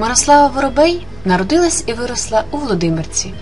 Мирослава Воробей народилась і виросла у Володимирці,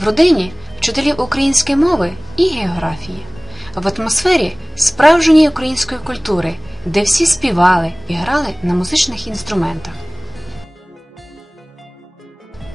в родині вчителів української мови і географії, в атмосфері справжньої української культури, де всі співали і грали на музичних інструментах.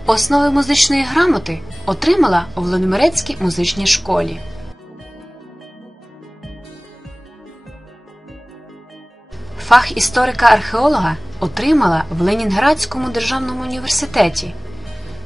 Основи музичної грамоти отримала у Володимирецькій музичній школі. Фах історика-археолога отримала в Ленінградському державному університеті.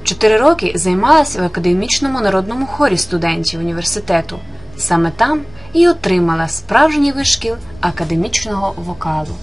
Чотири роки займалася в академічному народному хорі студентів університету. Саме там і отримала справжній вишкіл академічного вокалу.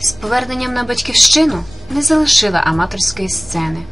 З поверненням на батьківщину не залишила аматорської сцени.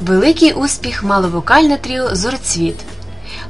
Великий успіх мало вокальне тріо Зорцвіт,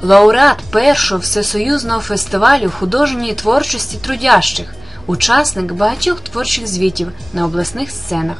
лауреат першого всесоюзного фестивалю художньої творчості трудящих, учасник багатьох творчих звітів на обласних сценах.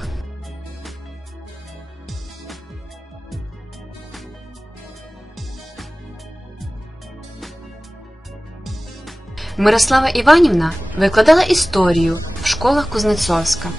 Мирослава Іванівна викладала історію в школах Кузнецовська.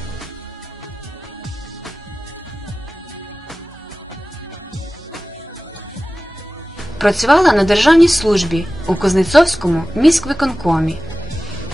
Працювала на державній службі у Кузнецовському міськвиконкомі.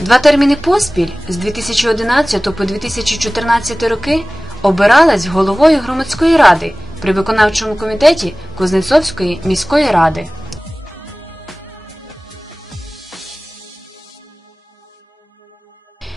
Два терміни поспіль з 2011 по 2014 роки обиралась головою громадської ради при виконавчому комітеті Кузнецовської міської ради.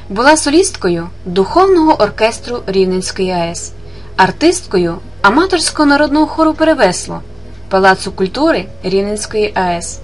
Була солісткою духовного оркестру Рівненської АЕС, артисткою аматорського народного хору Перевесло. Палацу культури Рівненської АЕС.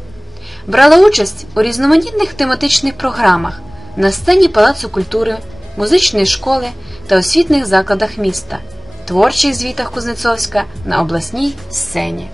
Брала участь у різноманітних тематичних програмах на сцені Палацу культури, музичної школи та освітних закладах міста, творчих звітах Кузнецовська на обласній сцені.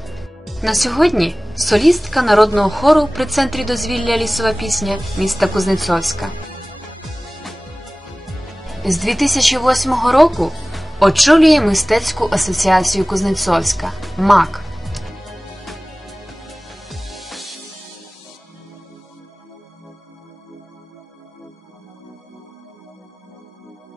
На сьогодні солістка народного хору при центрі дозвілля лісова пісня міста Кузнецовська. З 2008 року очолює мистецьку асоціацію Кузнецовська МАК.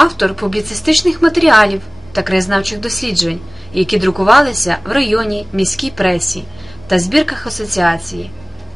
Автор публіцистичних матеріалів та краєзнавчих досліджень, які друкувалися в районі міській пресі та збірках асоціації,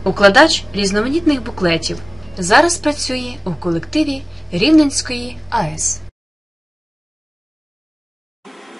укладач різноманітних буклетів. Зараз працює у колективі Рівненської АЕС.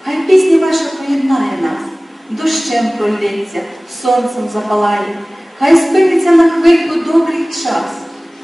Хай пісня ваша поєднає нас, дощем пролється, сонцем запалає, хай спиниться на хвильку добрий час,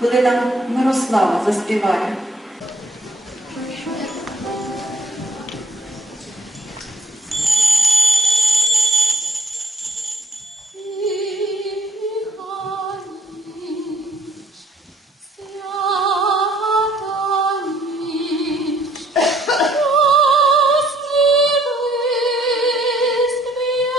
коли нам Мирослава заспіває.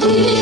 Yeah.